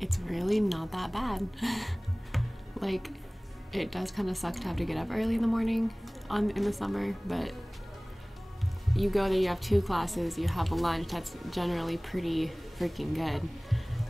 It's really not that bad. like, it does kind of suck to have to get up early in the morning on in the summer, but you go there, you have two classes, you have a lunch that's generally pretty freaking good,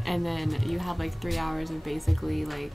and then you have like three hours of basically like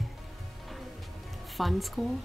fun school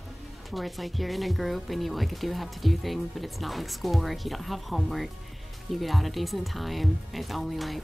where it's like you're in a group and you like do have to do things but it's not like schoolwork you don't have homework you get out a decent time it's only like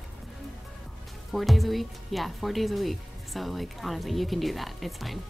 four days a week yeah four days a week so like honestly you can do that it's fine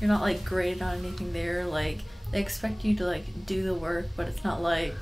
You're not like graded on anything there. Like they expect you to like do the work, but it's not like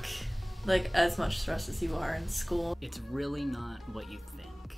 like as much stress as you are in school. It's really not what you think.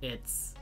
It's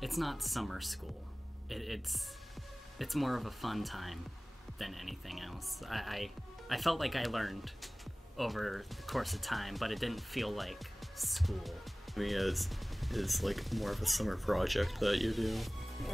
it's not summer school. It, it's it's more of a fun time than anything else. I, I I felt like I learned over the course of time, but it didn't feel like school. me is is like more of a summer project that you do.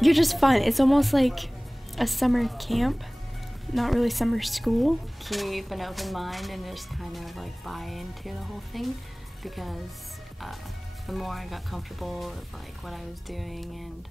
You're just fun. It's almost like a summer camp, not really summer school. keep an open mind and just kind of like buy into the whole thing because uh, the more I got comfortable with like what I was doing and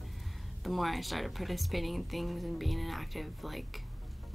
the more I started participating in things and being an active like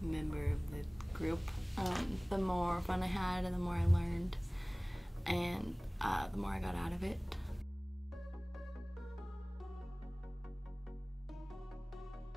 member of the group, um, the more fun I had and the more I learned and uh, the more I got out of it.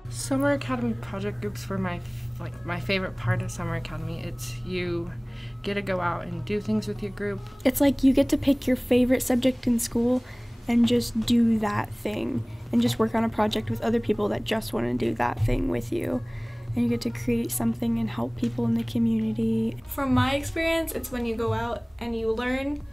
Summer Academy project groups were my like my favorite part of Summer Academy. It's you get to go out and do things with your group. It's like you get to pick your favorite subject in school and just do that thing and just work on a project with other people that just want to do that thing with you. And you get to create something and help people in the community. From my experience, it's when you go out and you learn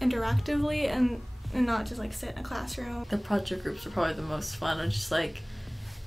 interactively and, and not just like sit in a classroom. The project groups are probably the most fun. It's just like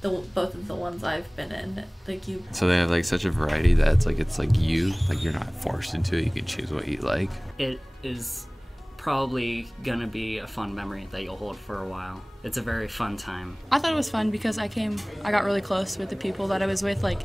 the both of the ones I've been in. Like you So they have like such a variety that it's like it's like you, like you're not forced into it. You can choose what you like. It is probably gonna be a fun memory that you'll hold for a while. It's a very fun time. I thought it was fun because I came, I got really close with the people that I was with. Like,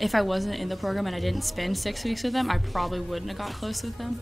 if I wasn't in the program and I didn't spend six weeks with them, I probably wouldn't have got close with them.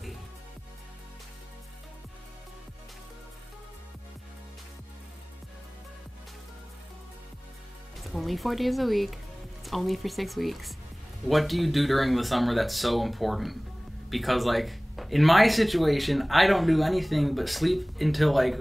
Only four days a week it's only for six weeks what do you do during the summer that's so important? Because like in my situation, I don't do anything but sleep until like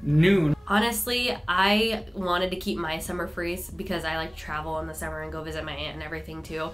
noon. Honestly, I wanted to keep my summer free because I like travel in the summer and go visit my aunt and everything too.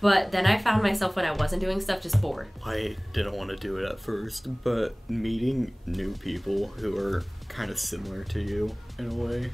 But then I found myself when I wasn't doing stuff just bored. I didn't want to do it at first, but meeting new people who are kind of similar to you in a way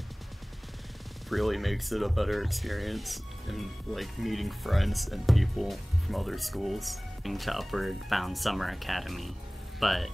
really makes it a better experience and like meeting friends and people from other schools. To Upward Bound Summer Academy, but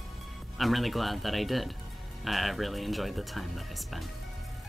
I'm really glad that I did. I I really enjoyed the time that I spent.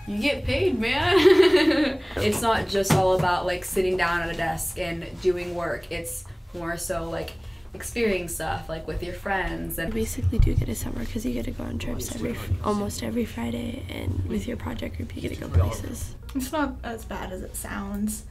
You get paid, man. it's not just all about like sitting down at a desk and doing work. It's more so like experiencing stuff like with your friends You and basically do get a summer because you get to go on trips every almost every Friday, and with your project group, you get to go places. It's not as bad as it sounds.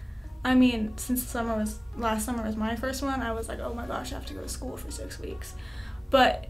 I mean, since summer was last summer was my first one, I was like, oh my gosh, I have to go to school for six weeks. But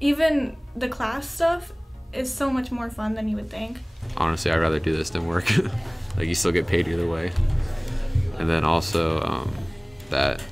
even the class stuff is so much more fun than you would think. Honestly, I'd rather do this than work. like you still get paid either way. And then also um, that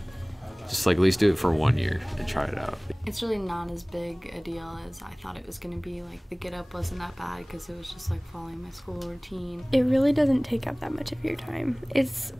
just like at least do it for one year and try it out. It's really not as big a deal as I thought it was going to be. Like the get up wasn't that bad because it was just like following my school routine. It really doesn't take up that much of your time. It's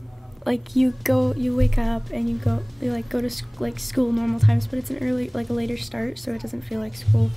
like you go, you wake up and you go, you like go to sc- like school normal times, but it's an early, like a later start, so it doesn't feel like school.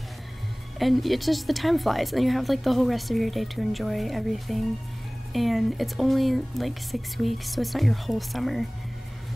And it's just the time flies, and you have like the whole rest of your day to enjoy everything. And it's only like six weeks, so it's not your whole summer.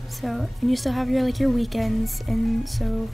So and you still have your like your weekends, and so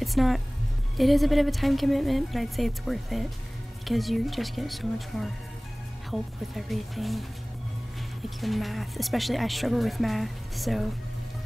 it's not. It is a bit of a time commitment, but I'd say it's worth it because you just get so much more help with everything like your math, especially I struggle with math, so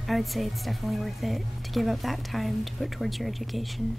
I would say it's definitely worth it to give up that time to put towards your education.